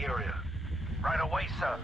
the area. Right away, sir.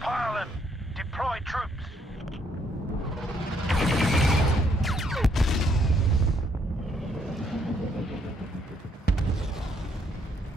Pile them. Deploy troops.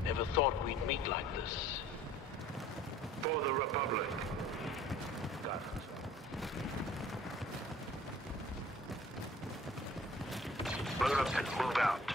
Never thought we'd meet like this. For the Republic. Got it. Load up and move out.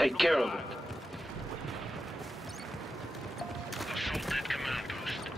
Take care of it. Assault that command post.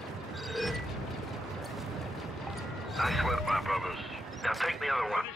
Nice work, my brothers. Now take the other one.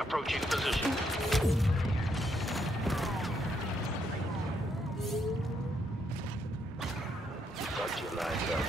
Approaching position. Got you lined up.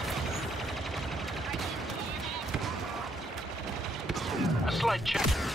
A slight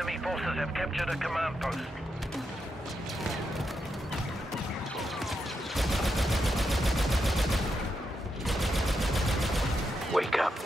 Enemy forces have captured a command post. Wake up.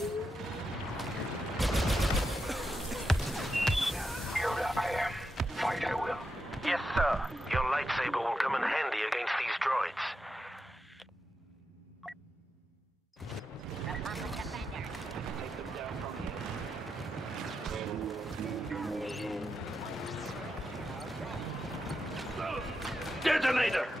Detonator!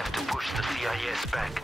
Have to push the CIS back.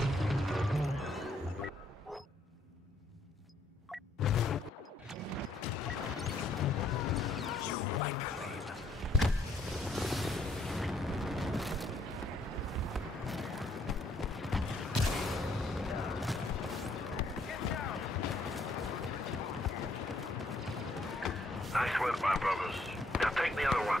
My brothers. Now take the other one.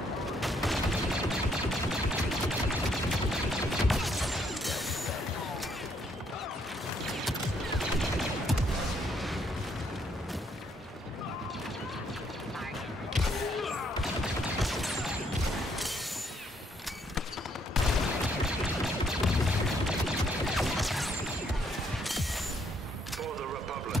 For the Republic.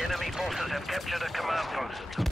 Enemy forces have captured a command post.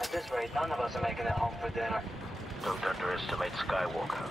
At this rate, none of us are making it home for dinner. Don't underestimate Skywalker.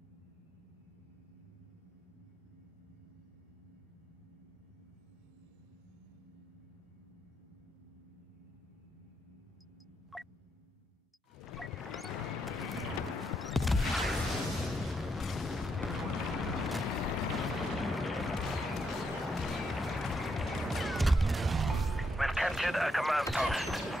Captured a command post.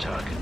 Target.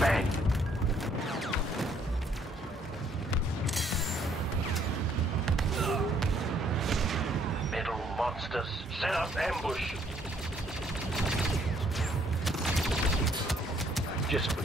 Bang. Metal monsters, set up ambush. Just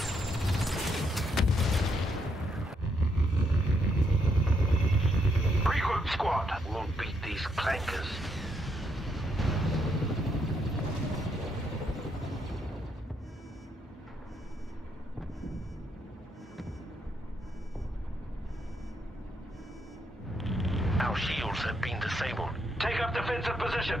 have been disabled. Take up defensive position.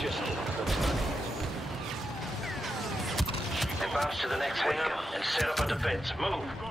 Just another target. Advance to the next hangar and set up a defense. Move.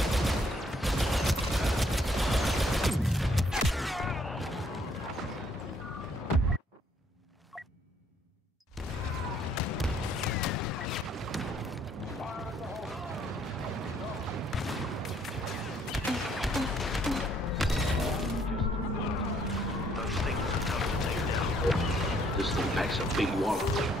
Thing packs a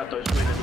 Até às duas da